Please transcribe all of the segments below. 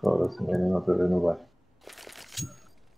Foda-se, enganei-me outra vez no bar.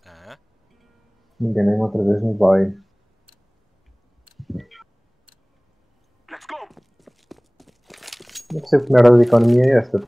Hã? Enganei-me outra vez no baile. Não percebo que merda de economia é esta.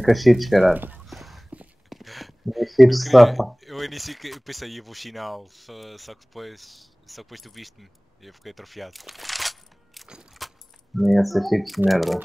Nem cachitos, caralho. De safa. Eu, eu início que eu pensei, ia vou chinal, só, só que depois. Só que depois tu viste-me e eu fiquei atrofiado. Nem essas cheats de merda.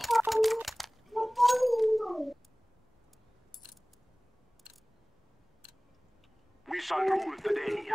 We shall rule the day.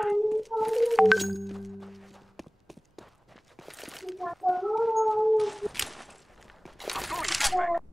I'm going flashback.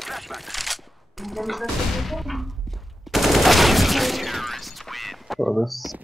Flashback. Foda-se.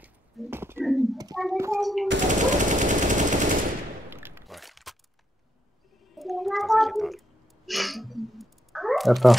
Então,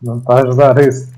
não está a ajudar isso.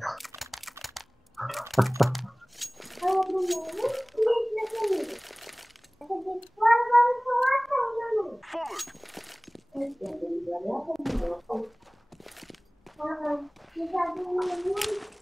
Forward.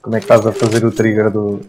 Como é que estás a fazer o trigger do,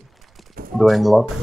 do aimlock?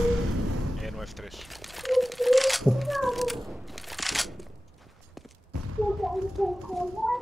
É no F3.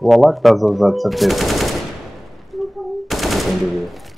O que estás a usar de certeza. Não tenho dúvida.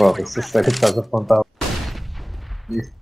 Foda-se, sério que estás a apontar. Isso.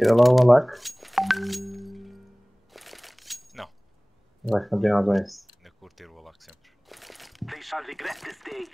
Tira lá o Alak. Não, Vais continuar com esse. ainda curto ter o Alak sempre. They shall regret this day.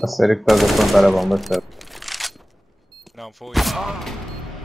A sério que estás a apontar a bomba, sério. Não, foi.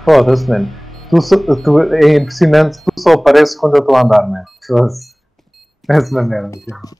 Foda-se, mano. Tu, só- tu, é impressionante, tu só apareces quando eu estou a andar, mano. Foda-se. Parece uma merda. tipo.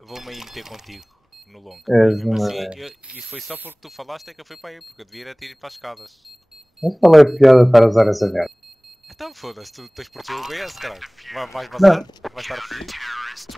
Vou-me aí meter contigo no longo. Mesmo uma- assim, eu- isso foi só porque tu falaste é que eu fui para aí, porque eu devia ir ter ido para as escadas. Mas qual é a piada estar a usar essa merda? Então foda-se, tu tens por ti o BS, caralho. Vai- Vais passar? Vais estar a fugir?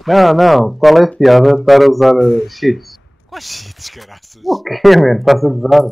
Não, não. Qual é a piada de estar a usar uh, cheats? Quais cheats, caraças? O quê, mano? Estás a usar?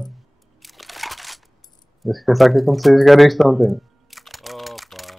Deixa eu pensar que eu comecei a jogar isto ontem. Opa.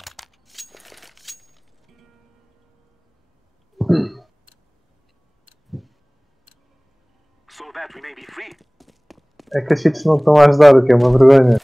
É que as cheats não estão a ajudar, o que é uma vergonha.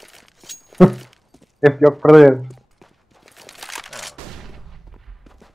é pior que perder.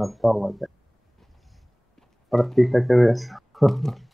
na toma, cara. Pratica a cabeça.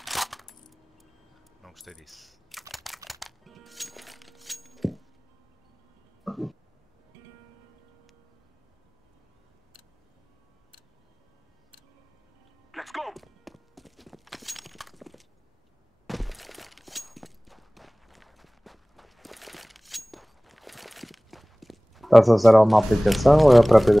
Estás a usar alguma aplicação ou é a própria?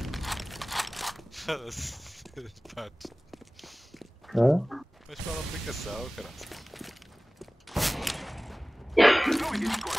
Foda-se. Pato. Hã? Mas qual a aplicação, caralho? Throwing the decoy.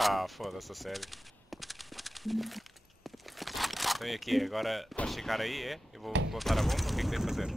Ah, foda-se, a sério. Então e aqui, agora vais ficar aí, é? Eu vou botar a bomba, o que é que devo fazer?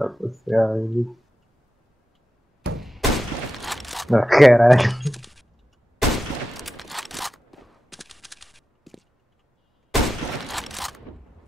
Foda-se, ai. Não, caralho.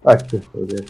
Vai te foder.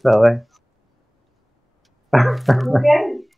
Tá bem. Não quero?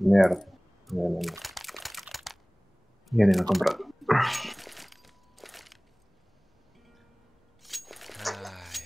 Merda. Enganei-me. Enganei-me a comprar. Ai,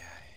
ai.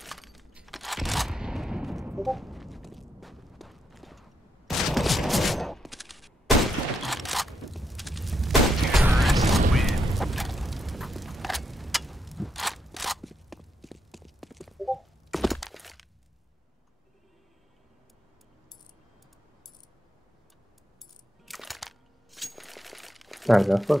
Ah, já foi.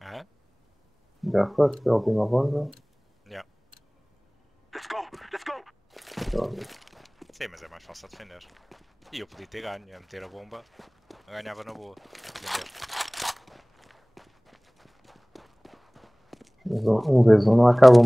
Hã? Já foste a última ronda. Yeah. Let's go. Let's go. Sim, mas é mais fácil a defender. E eu podia ter ganho, a meter a bomba, eu ganhava na boa. A defender. um, vezes um não acaba um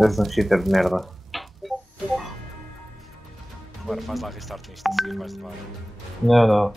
És um cheater de merda. Agora faz lá restart nisto, a seguir vais levar. Não,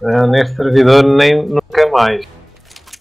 não. Neste servidor nem nunca mais.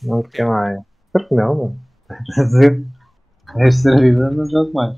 Nunca mais. Por que não, mano? Neste servidor não jogo mais.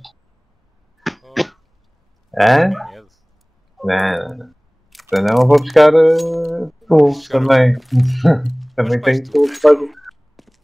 Oh, Hã? Não, não. Então não eu vou buscar uh, tu Buscar também. também tenho fazer.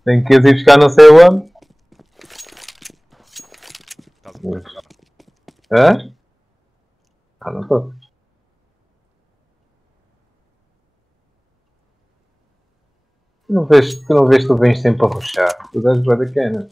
Tenho que ir buscar não sei onde. Ver? Hã? Ah, não estou. Tu não vês, tu não vês, tu vens sempre a ruxar. Tu dás boa da cana.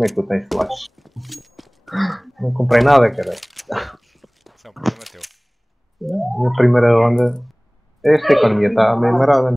Como é que tu tens flash? Não comprei nada, cara. Isso é um problema teu. Minha primeira onda. Esta economia está meio marada.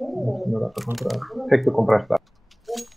Não dá para comprar. O que é que tu compraste lá?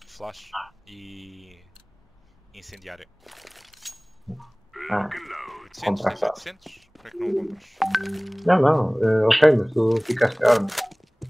Flash e. incendiária. Ah, Lock and load. 800, Comprar tens só. 800? Por que é não compras? não, não, eh, ok, mas tu ficaste a arma.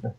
Ah,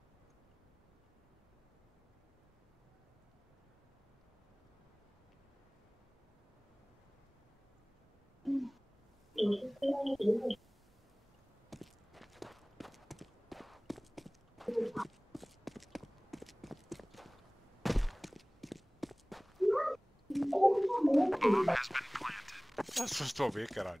só estou a ver, caralho.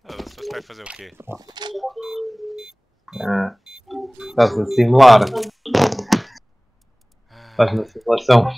Ah, só vai fazer o quê? Ah, estás a simular, Ah, estás na simulação.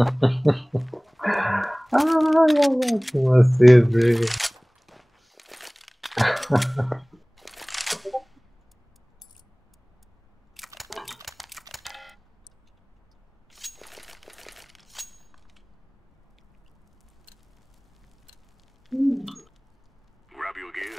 Ai, ai, que macedo. Grab your gear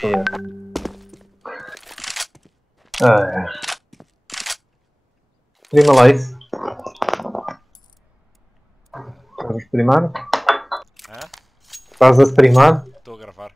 Foder. Ah, é. Prima lá isso. Estás a exprimar? Hã? Estás a exprimar? Estou a gravar.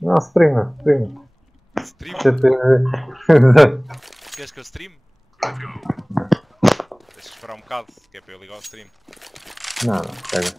Não, exprima, exprima. Stream? Queres que eu stream? Deixa esperar um bocado, que é para eu ligar o stream. Não, não, pega.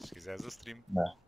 Se quiseres o stream. Não.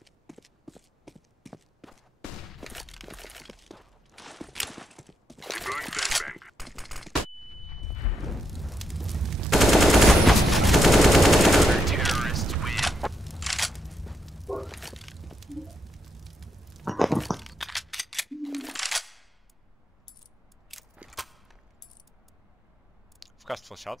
Ficaste flashado?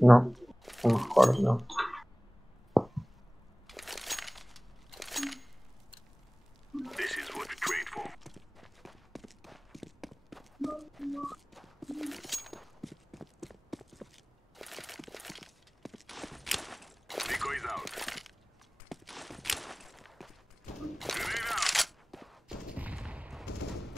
Não, não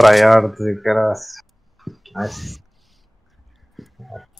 Tryhards e. Nice.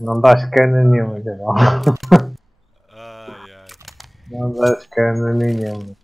Não dás cana nenhuma, geral. Ai ai. Não dás cana nenhuma.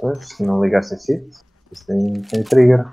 Pois, se não ligaste a cheat, isso tem, tem trigger.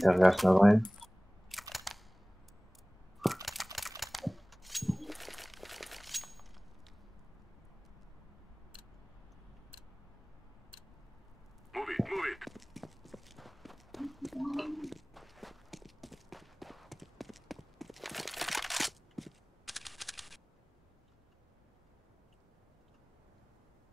Carregaste na bem.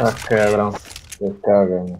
Ah, cabrão. Que caga, meu.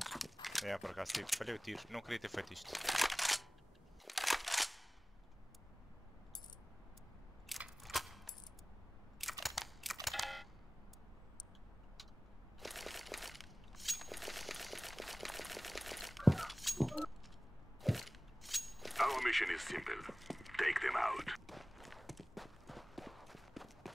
É, por acaso tive. Falhei o tiro. Não queria ter feito isto.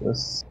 Yes.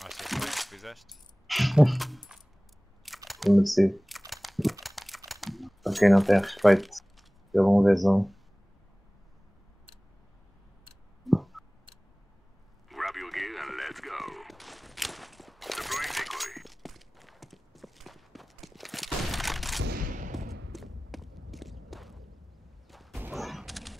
Achas bem o que fizeste? Merecido. Para quem não tem respeito pelo 1 vez 1.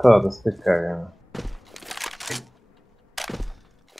Foda-se, que caga.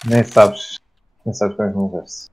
Nem sabes. Nem sabes como é que vão ver-se.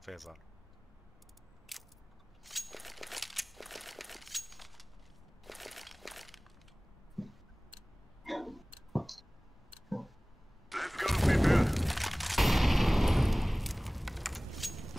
Foi azar.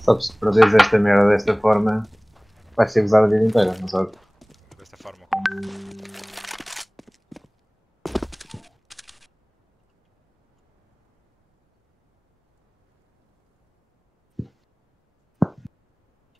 Sabes, se perderes esta merda desta forma, vais ser gozado a vida inteira, não sabes? Desta forma como.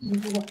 你说管。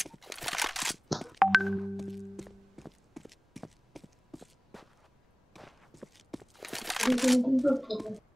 我。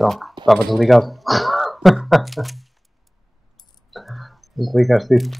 Então, estava desligado. Desligaste isso.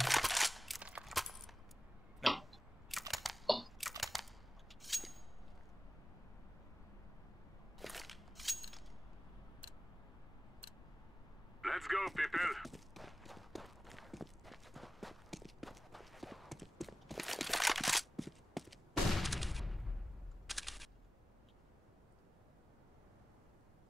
Let's go, people.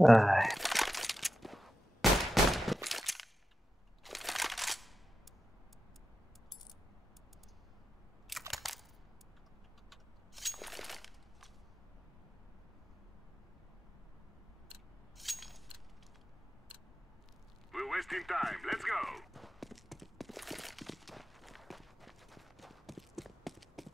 Ai.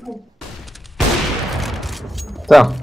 flashbang. Então.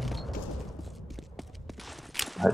Ai,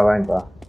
Tá bem, tá.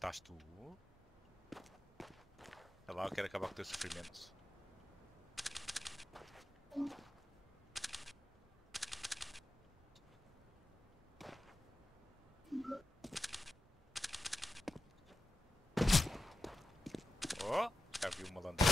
Estás tu? Olha lá, eu quero acabar com o teu sofrimento. Oh, já vi uma malandro.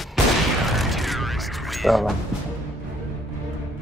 Tá bem.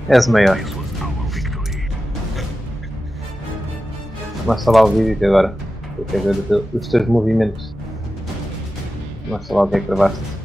És maior. Começa lá o vídeo agora. Eu quero ver os teus movimentos. Começa lá o que é que gravaste.